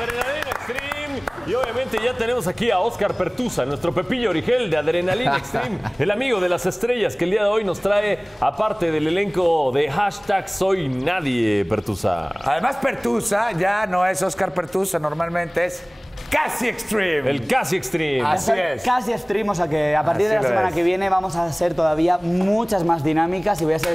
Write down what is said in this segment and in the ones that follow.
Adrenalina Extreme. Y obviamente ya tenemos aquí a Oscar Pertusa, nuestro Pepillo Origel de Adrenalina Extreme, el amigo de las estrellas que el día de hoy nos trae, aparte del elenco de hashtag Soy Nadie, Pertusa. Además, Pertusa ya no es Oscar Pertusa, normalmente es Casi Extreme. El casi Extreme. Así es. Casi stream, o sea que a partir Así de la semana es. que viene vamos a hacer todavía muchas más dinámicas y voy a ser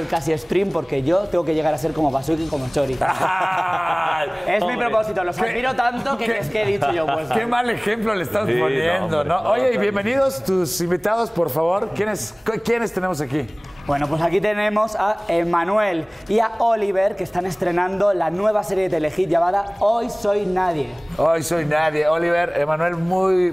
el casi stream porque yo tengo que llegar a ser como Basuki y como Chori. Ay, es mi hombre. propósito, los admiro tanto que es que he dicho yo pues. Qué mal ejemplo le estás Sí, no, poniendo, hombre. ¿no? Oye, y bienvenidos tus invitados, por favor. ¿Quiénes, ¿quiénes tenemos aquí? Bueno, pues aquí tenemos a Emanuel y a Oliver que están estrenando la nueva serie de Telehit llamada Hoy Soy Nadie. Hoy soy nadie. Oliver, Emanuel, muy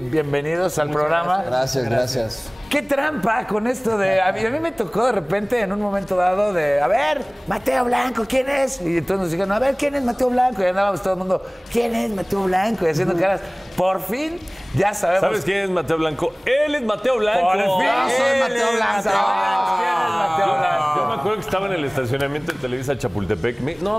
bienvenidos al programa. Gracias, gracias. Qué trampa con esto de. A mí, a mí me tocó de repente en un momento dado de. A ver, Mateo Blanco, ¿quién es? Y entonces nos dijeron, a ver, ¿quién es Mateo Blanco? Y andábamos todo el mundo, ¿quién es Mateo Blanco? Y haciendo caras. Por fin, ya sabemos. ¿Sabes quién es Mateo Blanco? Él es Mateo Blanco. Por fin, Yo soy Mateo Blanco. Sabemos quién es Mateo Blanco. Yo me acuerdo que estaba en el estacionamiento de Televisa Chapultepec. Me- no,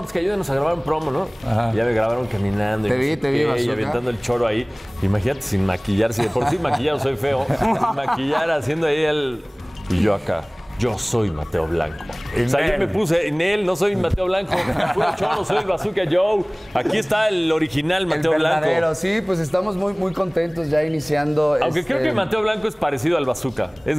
pues que ayúdenos a grabar un promo, ¿no? Y Ya me grabaron caminando. y Te no vi, sé te vi, qué, Y Bazooka. aventando el choro ahí. Imagínate sin maquillar. Si de por sí maquillado soy feo. sin maquillar haciendo ahí el... Y yo acá. Yo soy Mateo Blanco. O sea, yo me puse en él, no soy Mateo Blanco. Puro choro, soy el Bazooka Joe. Aquí está el original Mateo el verdadero, Blanco. sí, pues estamos muy, muy contentos ya iniciando. Aunque este, creo que Mateo Blanco es parecido al Bazooka. Es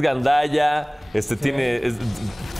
gandalla, este, tiene, es-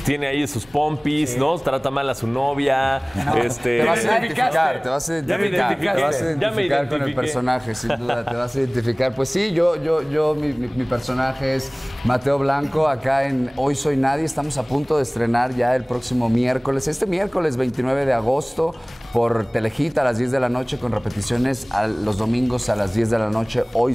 tiene ahí sus pompis, ¿no? Trata mal a su novia. este, Te vas a identificar, te vas a Ya me identificar, te vas a ya me identificar con el personaje, sin duda, te vas a identificar. Pues sí, yo, yo, yo, mi, mi- mi personaje es Mateo Blanco, acá en Hoy Soy Nadie, estamos a punto de estrenar ya el próximo miércoles, este miércoles 29 de agosto, por Telehit a las 10 de la noche, con repeticiones a los domingos a las 10 de la noche, Hoy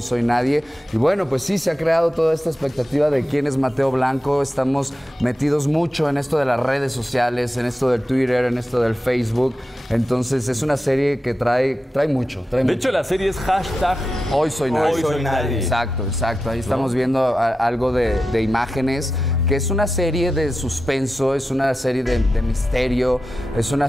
Soy Nadie. Y bueno, pues sí, se ha creado toda esta expectativa de quién es Mateo Blanco, estamos metidos mucho en esto de las redes sociales, en esto del Twitter, en esto del Facebook. Entonces es una serie que trae, trae mucho. Trae de mucho. hecho, la serie es hashtag Hoy soy nadie. Hoy soy nadie. Exacto, exacto. Ahí estamos viendo a- algo de, de imágenes, que es una serie de suspenso, es una serie de, misterio, es una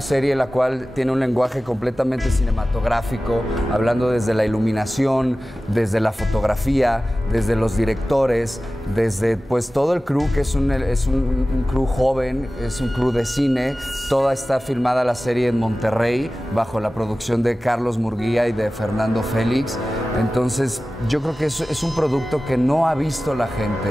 serie la cual tiene un lenguaje completamente cinematográfico, hablando desde la iluminación, desde la fotografía, desde los directores, desde pues todo el crew, que es un, es un crew joven, es un crew de cine. Toda está filmada la serie en Monterrey, bajo la producción de Carlos Murguía y de Fernando Félix. Entonces, yo creo que es, es un producto que no ha visto la gente.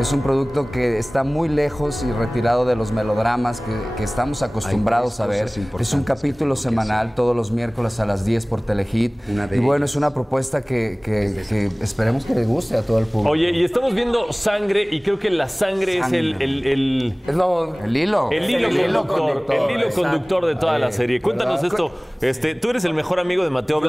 Es un producto que está muy lejos y retirado de los melodramas que, que estamos acostumbrados a ver. Es un capítulo semanal, todos los miércoles a las 10 por Telehit. Y bueno, es una propuesta que, que- que esperemos que les guste a todo el público. Oye, y estamos viendo sangre y creo que la sangre, es el, el, el- Es lo. el hilo. el hilo, El hilo conductor, conductor, el hilo exacto. conductor de toda la Ahí, serie. Cuéntanos ¿verdad? esto. Este, tú eres el mejor amigo de Mateo Yo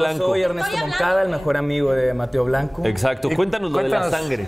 Blanco. soy Ernesto Moncada, el mejor amigo de Mateo Blanco. Exacto. Cuéntanos lo de la cuéntanos. sangre.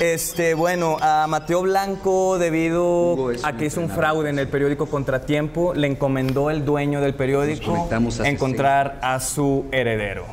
Este, bueno, a Mateo Blanco, debido a que hizo un fraude en el periódico Contratiempo, le encomendó el dueño del periódico a encontrar a su heredero.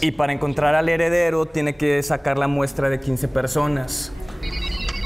Y para encontrar al heredero tiene que sacar la muestra de 15 personas.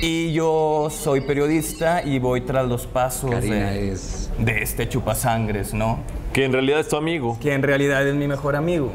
Y yo soy periodista y voy tras los pasos de, es- de este chupasangres, ¿no? Que en realidad es tu amigo. Que en realidad es mi mejor amigo.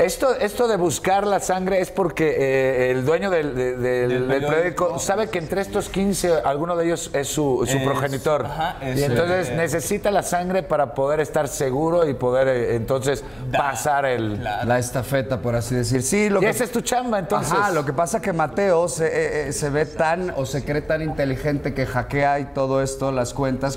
Esto, esto de buscar la sangre es porque eh, el dueño del, de- del- del periódico sabe que entre estos 15, alguno de ellos es su, su Es- progenitor. ajá, es, y entonces eh, necesita la sangre para poder estar seguro y poder eh, entonces pasar el. La estafeta, por así decir. Sí, lo Y que esa es tu chamba, entonces. Ajá, lo que pasa que Mateo se, eh, eh, se ve tan o se cree tan inteligente que hackea y todo esto, las cuentas,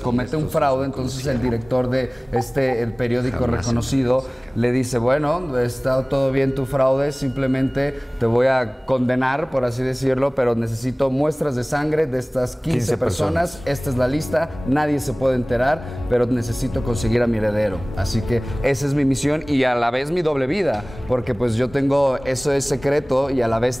comete un fraude, entonces el director de este el periódico reconocido le dice, bueno, está todo bien tu fraude, simplemente te voy a condenar, por así decirlo, pero necesito muestras de sangre de estas 15, 15 personas. personas, esta es la lista, nadie se puede enterar, pero necesito conseguir a mi heredero. Así que esa es mi misión y a la vez mi doble vida, porque pues yo tengo, eso es secreto y a la vez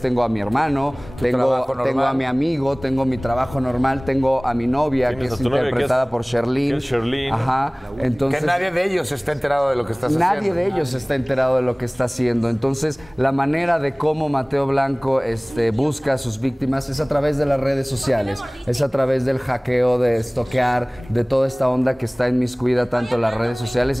tengo a mi hermano, tengo, tengo a mi amigo, tengo mi trabajo normal, tengo a mi novia que es novia, interpretada es- por Sherlyn. Sherlyn. Ajá, entonces... que nadie de ellos está enterado de lo que estás Nadie haciendo. de ellos está enterado de lo que está haciendo. Entonces, la manera de cómo Mateo Blanco este, busca a sus víctimas es a través de las redes sociales, es a través del hackeo, de estoquear, de toda esta onda que está inmiscuida tanto en las redes sociales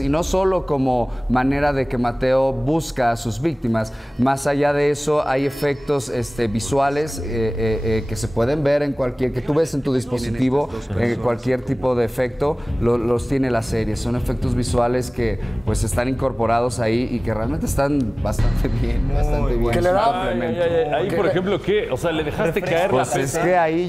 y no solo como manera de que Mateo busca a sus víctimas, más allá de eso hay efectos este, visuales eh, eh, eh, que se pueden ver en cualquier, que tú ves en tu dispositivo, eh, cualquier tipo de efecto, lo- los tiene la serie. Son efectos visuales que pues están incorporados ahí y que realmente están bastante bien, bastante bien. ¿Qué le da? Ay, ay, ay, Ahí, por ejemplo, ¿qué? O sea, le dejaste caer la Pues es que ahí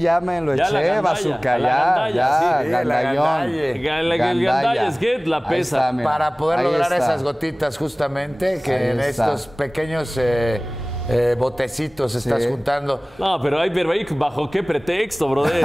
ya me lo Ya eché, gandalla, bazooka, a la ya, ya, sí, gandallón. el gandalla es que la pesa. está. Para poder Ahí lograr está. esas gotitas justamente que Ahí en está. estos pequeños eh, eh, botecitos estás Sí. juntando. No, pero hay pero ahí bajo qué pretexto, brother.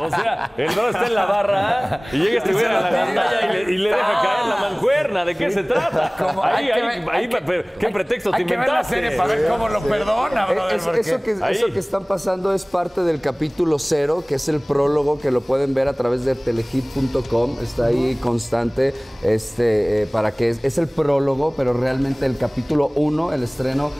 O sea, el no está en la barra y llega este güey a la gandalla y le, y le deja caer la mancuerna. ¿De qué se trata? Como- Ahí, hay ahí, ver- ahí, hay que- pero, ¿qué hay- pretexto te Hay que ver la inventaste? serie para ver cómo lo perdona, brother. es- porque- eso, que, eso que están pasando es parte del capítulo cero, que es el prólogo, que lo pueden ver a través de telehit.com. Está ahí constante este, eh, para que es, es el prólogo, pero realmente el capítulo uno, el estreno,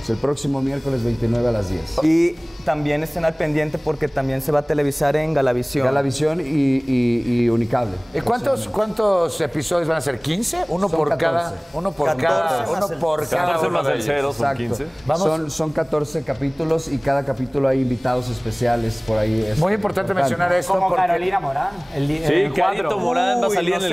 es el próximo miércoles 29 a las 10. Y también estén al pendiente porque también se va a televisar en Galavisión. Galavisión y, y- y Unicable. ¿Y cuántos, cuántos episodios van a ser? ¿15? Uno Son por 14. cada. Uno por 14 cada. Uno el- por cada 14 uno más el cero son Exacto. 15. Vamos. Son, son 14 capítulos y cada capítulo hay invitados especiales por ahí. es Muy importante mencionar esto Como porque Carolina Morán. El, di- Sí, el Carito cuadro. Morán va a salir no en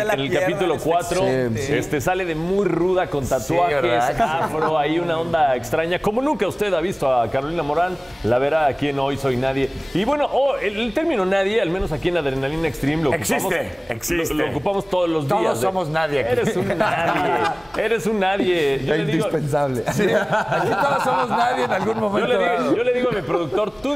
el, el capítulo este 4. excelente. Este sale de muy ruda con tatuajes, afro, hay una onda extraña. Como nunca usted ha visto a Carolina Morán, la verá aquí en Hoy Soy Nadie. Y bueno, oh, el, el término nadie, al menos aquí en Adrenalina Extreme, lo ocupamos, Existe, existe. Lo, lo ocupamos todos los Todos días. somos nadie aquí. Eres un nadie. Eres un nadie. Yo le digo, indispensable. Aquí todos somos nadie en algún yo momento. le, digo, yo le digo a mi productor, tú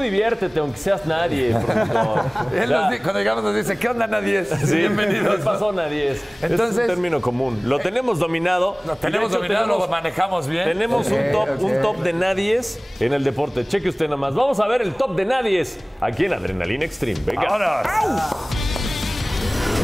diviértete aunque seas nadie, productor. Él nos cuando llegamos nos dice, ¿qué onda nadie? Sí, Bienvenidos. ¿Qué pasó, nadie? es Entonces- un término común. Lo tenemos dominado. Lo tenemos hecho, dominado, tenemos- lo manejamos bien. Tenemos un, top, un top de nadies en el deporte. Cheque usted nada más. Vamos a ver el top de nadies aquí en Adrenalina Extreme. Venga. Vámonos.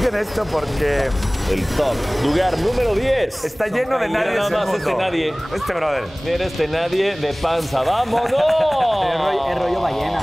Miren esto porque El top. Lugar número 10. está lleno de Mira nadie. nada más este nadie. Este brother. Mira este nadie de panza. ¡Vámonos! El rollo, el rollo ballena.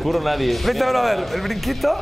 Puro nadie. Este brother, el brinquito.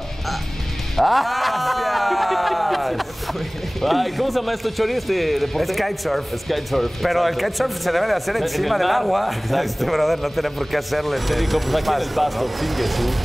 Ay, ¿Cómo se llama esto, Chori? Este deporte. Es kitesurf. Es kitesurf. Pero el exacto. kitesurf se debe de hacer En encima el del agua. Exacto. Este brother no tiene por qué hacerlo. el Digo, pues aquí el pasto.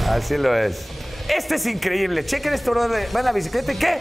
Así lo es. Este es increíble. Chequen este brother. Va en la bicicleta y ¿qué?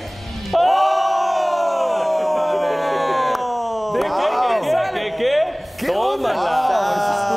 ¿De qué? ¿De qué? ¿Qué Tómala.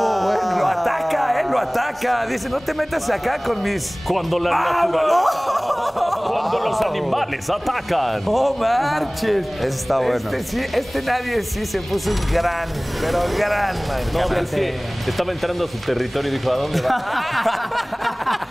Dice, no te metas acá con mis... Cuando la naturaleza, cuando los animales atacan. ¡Oh, marches! Ese está bueno. Este, sí, este nadie sí se puso un gran, pero gran, man. No, es que estaba entrando a su territorio y dijo, ¿a dónde va?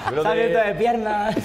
Está abierto de piernas.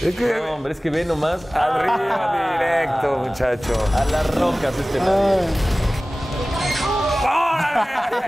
Es que No, hombre, es que ve nomás al a, río directo, muchacho. a las rocas este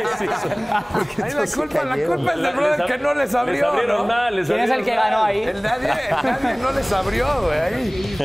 nadie. Ahí la culpa, la culpa es del brother que no les abrió, Les abrieron ¿no? les ¿Quién es el que ganó ahí? El nadie, el nadie no les abrió, güey. Ahí.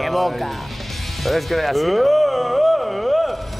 ¡Qué boca! Pero es que así...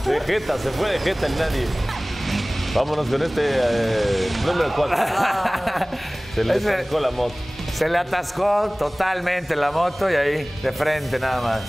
De jeta, se fue de jeta el nadie. Vámonos con este eh, número 4. Se le Ese- sacó la moto. Se le atascó totalmente la moto y ahí, de frente nada más.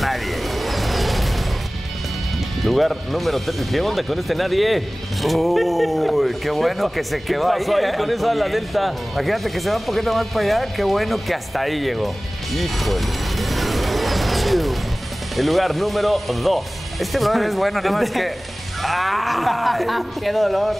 Nadie. Lugar número 3. ¿Qué onda con este nadie? Uy, qué bueno que se ¿Qué quedó ahí. pasó ahí ¿eh? con esa ala delta? Imagínate que se va un poquito más para allá, qué bueno que hasta ahí llegó. Híjole. El lugar número 2. Este brother es bueno, nada más que. ¡Ay! ¡Qué dolor!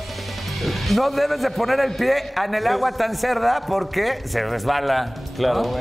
No debes de poner el pie en el agua tan cerda porque se resbala. Claro.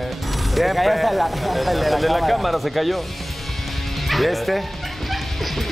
Siempre. Cayó hasta la, hasta el de la, El de la cámara. cámara se cayó. ¿Y este?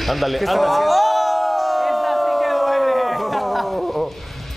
Ándale, ¿Qué estaba ándale. haciendo? ¡Esta sí que duele!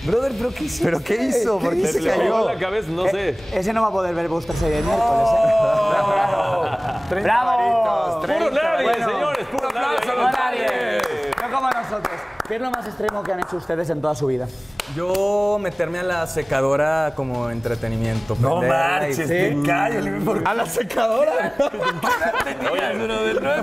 Brother, pero ¿qué hiciste? ¿Pero qué hizo? ¿Por qué Se cayó? la cabeza, no sé. Ese no va a poder ver vuestra serie de miércoles, ¿eh? ¡Bravo! Puro nadie, señores, puro nadie. No como nosotros. ¿Qué es lo más extremo que han hecho ustedes en toda su vida? Yo meterme a la secadora como entretenimiento. No marches, te calles. ¿por qué? ¿A la secadora? Oye,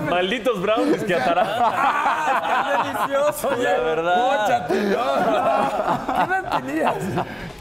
malditos brownies que atarán. delicioso! La verdad. ¿Qué edad tenías?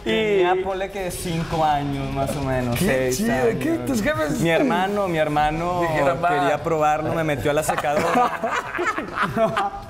Y ya ponle que cinco años más o menos. Qué seis chido, años. ¿qué? Tus jefes. Mi hermano, mi hermano quería probarlo, me metió a la secadora.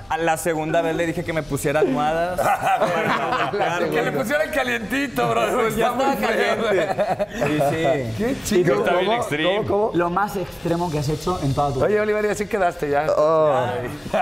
A la segunda vez le dije que me pusiera almohadas. Que le pusieran calientito, bro. Pues ya estaba caliente. Sí, sí. Qué chido. Está bien extreme. Lo más extremo que has hecho en toda tu vida. Oye, Oliver, y así quedaste ya. Oh, De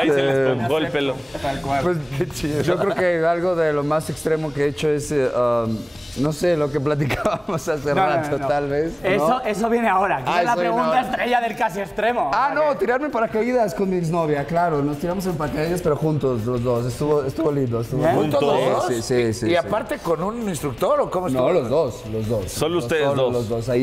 ahí se les este, esponjó el pelo. Tal cual. Pues Qué chido. yo creo que algo de lo más extremo que he hecho es, eh, um, no sé, lo que platicábamos hace No, no, no, rato, no. tal vez. ¿no? Eso, eso viene ahora. que Ah, es la pregunta estrella del casi extremo. Ah, no, tirarme en paracaídas con mi exnovia, claro. Nos tiramos en paracaídas, pero juntos los dos. Estuvo, estuvo lindo. ¿Juntos los dos? Sí, sí, sí. ¿Y sí. aparte con un instructor o cómo estuvo? No, los dos, los dos. Solo Los- ustedes solo dos. Los dos. Ahí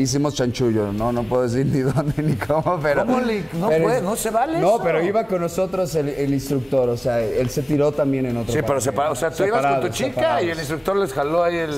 hicimos chanchullo. No, no puedo decir ni dónde ni cómo, pero. ¿Cómo le- no pero- puede, no se vale No, eso? pero iba con nosotros el, el instructor. O sea, él se tiró también en otro. Sí, pero separado. O sea, tú ibas con tu chica y el instructor les jaló ahí el.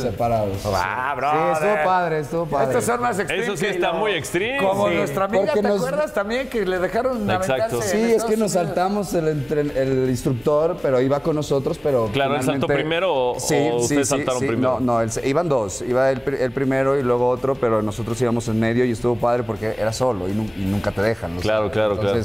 Separados. Ah, bro. Sí, estuvo padre, estuvo padre. Estos son más extremos. Eso sí está muy extreme. Como Sí. nuestra amiga, Porque ¿te nos- acuerdas también que le dejaron Exacto. Sí, es que nos Unidos? saltamos el, el instructor, pero iba con nosotros, pero Claro, ¿él saltó primero o- o ustedes saltaron primero? No, no, él se- iban dos, iba el, pri- el primero y luego otro, pero nosotros íbamos en medio y estuvo padre porque era solo y, nu- y nunca te dejan. ¿no Claro, claro, claro.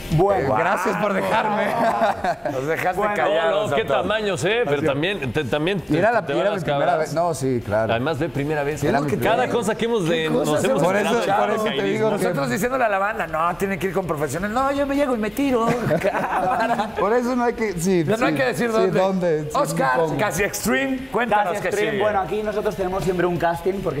Bueno, gracias por dejarme. Nos dejaste Bueno, callados. No, no, qué tamaños, ¿eh? Pero también, te- también te, Mira la te van era mi las primera cabras. vez. No, sí, claro. Además de primera vez. Era ¿no? Que cada cosa que hemos de, nos hemos Por eso, por te digo que Nosotros diciéndole a la banda, no, tienen que ir con profesionales. No, yo me llego y me tiro. Por eso no hay que. Sí, no hay sí, que decir sí, dónde. dónde, sí, Oscar, casi extreme. Cuéntanos Casi que Extreme. Bueno, aquí nosotros tenemos siempre un casting porque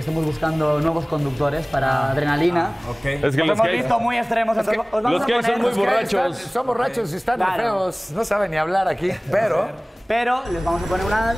estamos buscando nuevos conductores para Adrenalina. Ok. Es que los hemos que hay, visto muy extremos. os vamos los a que hay son poner- muy que borrachos. están- son borrachos y están Claro. feos. No saben ni hablar aquí, pero... Pero les vamos a poner una,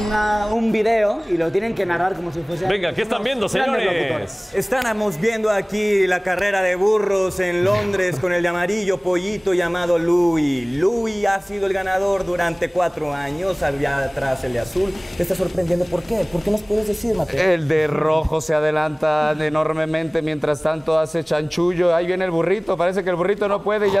una- un video y lo tienen que narrar como si fuese. Venga, ¿qué están viendo, señores? Estamos viendo aquí la carrera de burros en Londres con el de amarillo pollito llamado Louis. Louis ha sido el ganador durante cuatro años, había atrás el de azul. ¿Te está sorprendiendo por qué? ¿Por qué nos puedes decir, Mateo? El de rojo se adelanta enormemente, mientras tanto hace chanchullo. Ahí viene el burrito, parece que el burrito no puede, ya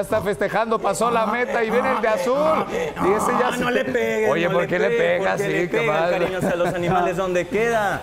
está festejando, pasó la meta y viene el de azul. Y ese ya Ah, se- no le pegues. Oye, no ¿por qué le qué Sí, le pegas, comadre. cariño? O sea, los animales, ¿dónde queda?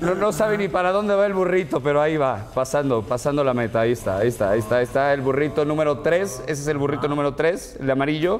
No, no sabe ni para dónde va el burrito, pero ahí va, pasando, pasando la meta. Ahí está, ahí está, ahí está, ahí está el burrito número 3. Ese es el burrito número 3, el amarillo.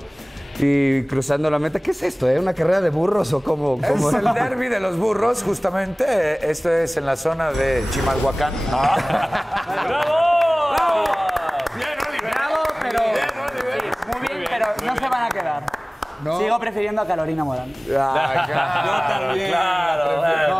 Y cruzando la meta. ¿Qué es esto? ¿Eh? ¿Una carrera de burros o cómo? cómo? Es el derby de los burros, justamente. Esto es en la zona de Chimalhuacán. ¡Bravo! Bravo, pero. Muy bien, pero no se van a quedar. Sigo prefiriendo a Carolina Morán. Ah, claro, también, claro, claro.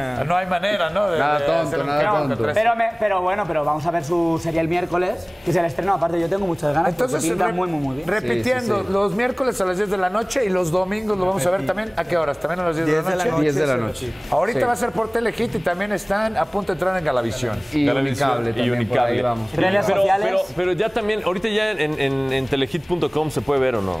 No hay manera, ¿no? De- Nada de tonto, nada tonto. Pero, me- pero bueno, pero vamos a ver su serie el miércoles, que es el estreno. Aparte, yo tengo muchas ganas. Entonces, pinta re- muy, muy, muy bien. repitiendo, Sí, sí, sí. los miércoles a las 10 de la noche y los domingos lo vamos a ver también. ¿A qué horas? ¿También a las 10, de la noche? 10 de la noche. Ahorita Sí. va a ser por Telehit y también están a punto de entrar en Galavisión. Y Unicable y también, por ahí Unicable. vamos. Redes pero, sociales. Pero, pero ya también, ahorita ya en, en, en telehit.com se puede ver o no.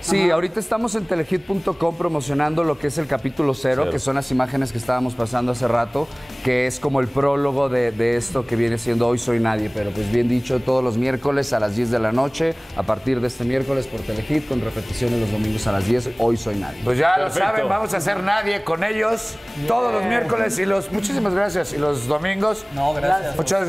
Sí, ahorita estamos en telehit.com promocionando lo que es el capítulo cero, Cero. que son las imágenes que estábamos pasando hace rato, que es como el prólogo de, de esto que viene siendo Hoy Soy Nadie. Pero pues bien dicho, todos los miércoles a las 10 de la noche, a partir de este miércoles por Telehit, con repeticiones los domingos a las 10, Hoy Soy Nadie. Pues ya Perfecto. lo saben, vamos a hacer nadie con ellos todos los miércoles y los. Muchísimas gracias. Y los domingos. No, gracias. Muchas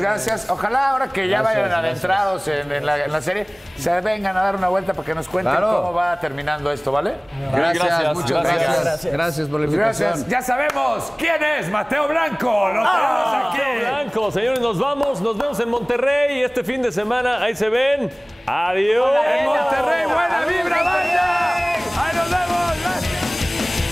gracias. Ojalá ahora que ya vayan adentrados en, en la, en la serie, se vengan a dar una vuelta para que nos cuenten Claro. cómo va terminando esto, ¿vale? Gracias, gracias, muchas gracias. gracias. Gracias. Gracias por la invitación. Gracias. Ya sabemos quién es Mateo Blanco. Lo tenemos aquí. Blanco, señores, nos vamos. Nos vemos en Monterrey este fin de semana. Ahí se ven. Adiós. En Monterrey, buena vibra, banda.